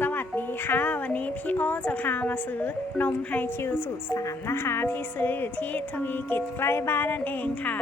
สวัสดีค่ะ วันนี้พี่โอจะพามาซื้อนมไฮคิวสูตร 3 นะคะ ที่ซื้ออยู่ที่ทวีกิจใกล้บ้านนั่นเองค่ะ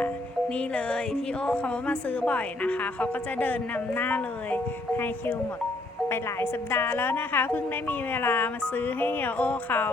นี่เลยพี่โอเขามาซื้อบ่อยนะคะ เขาก็จะเดินนำหน้าเลยไฮคิวหมดไปหลายสัปดาห์แล้วนะคะ เพิ่งได้มีเวลามาซื้อให้เฮียโอเขา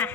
อะ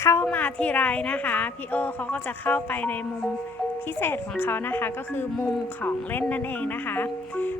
เข้ามาทีไรนะคะ พี่โอเขาก็จะเข้าไปในมุม พิเศษของเขานะคะก็คือมุมของเล่นนั่นเองนะคะ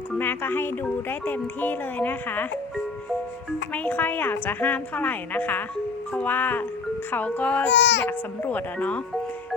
คุณแม่ก็ให้ดูได้เต็มที่เลยนะคะ ไม่ค่อยอยากจะห้ามเท่าไหร่นะคะ เพราะว่าเขาก็อยากสำรวจอะเนาะ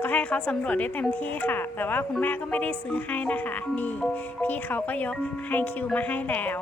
ก็ให้เขาสำรวจได้เต็มที่ค่ะ แต่ว่าคุณแม่ก็ไม่ได้ซื้อให้นะคะ นี่ พี่เขาก็ยกไฮคิวมาให้แล้ว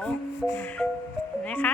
นไหมคะ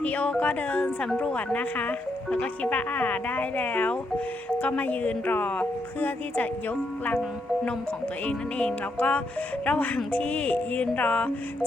พี่โอก็เดินสำรวจนะคะ แล้วก็คิดว่าอ่าได้แล้ว ก็มายืนรอเพื่อที่จะยกลังนมของตัวเองนั่นเอง แล้วก็ระหว่างที่ยืนรอ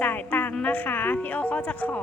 จ่ายตังค์นะคะพี่โอก็จะขอ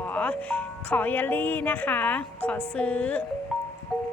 ขอเยลลี่นะคะ ขอซื้อ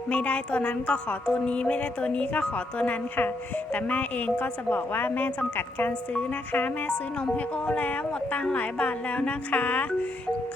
ไม่ได้ตัวนั้นก็ขอตัวนี้ไม่ได้ตัวนี้ก็ขอตัวนั้นค่ะ แต่แม่เองก็จะบอกว่าแม่จำกัดการซื้อนะคะ แม่ซื้อนมให้โอแล้วหมดตังค์หลายบาทแล้วนะคะ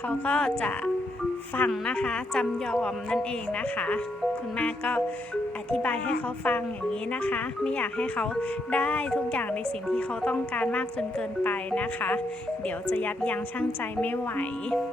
เขาก็จะฟังนะคะจำยอมนั่นเองนะคะ คุณแม่ก็อธิบายให้เขาฟังอย่างนี้นะคะ ไม่อยากให้เขาได้ทุกอย่างในสิ่งที่เขาต้องการมากจนเกินไปนะคะ เดี๋ยวจะยับยั้งชั่งใจไม่ไหว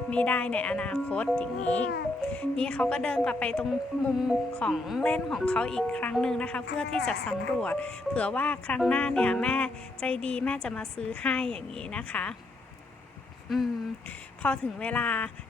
ไม่ได้ในอนาคตอย่างนี้ นี่เขาก็เดินกลับไปตรงมุมของเล่นของเขาอีกครั้งหนึ่งนะคะ เพื่อที่จะสำรวจ เผื่อว่าครั้งหน้าเนี่ยแม่ใจดีแม่จะมาซื้อให้อย่างนี้นะคะ อืม พอถึงเวลา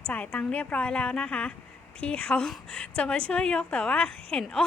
จ่ายตังค์เรียบร้อยแล้วนะคะ พี่เขาจะมาช่วยยกแต่ว่าเห็นโอ้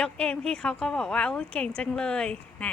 ยกเองพี่เขาก็บอกว่าโอ้เก่งจังเลยแหม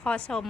พอชม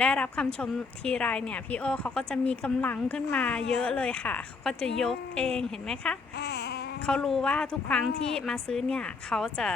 ได้รับคำชมทีไรเนี่ยพี่โอเขาก็จะมีกำลังขึ้นมาเยอะเลยค่ะเขาก็จะยกเองเห็นไหมคะเขารู้ว่าทุกครั้งที่มาซื้อเนี่ยเขาจะ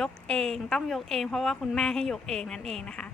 ยกเองต้องยกเอง เพราะว่าคุณแม่ให้ยกเองนั่นเองนะคะ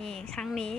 นี่ครั้งนี้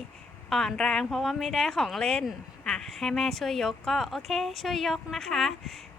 อ่อนแรงเพราะว่าไม่ได้ของเล่น อะ ให้แม่ช่วยยกก็โอเค ช่วยยกนะคะ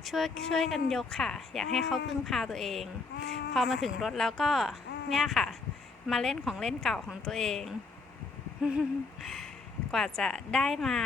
ช่วยช่วยกันยกค่ะ อยากให้เขาพึ่งพาตัวเอง พอมาถึงรถแล้วก็เนี่ยค่ะ มาเล่นของเล่นเก่าของตัวเอง กว่าจะได้มา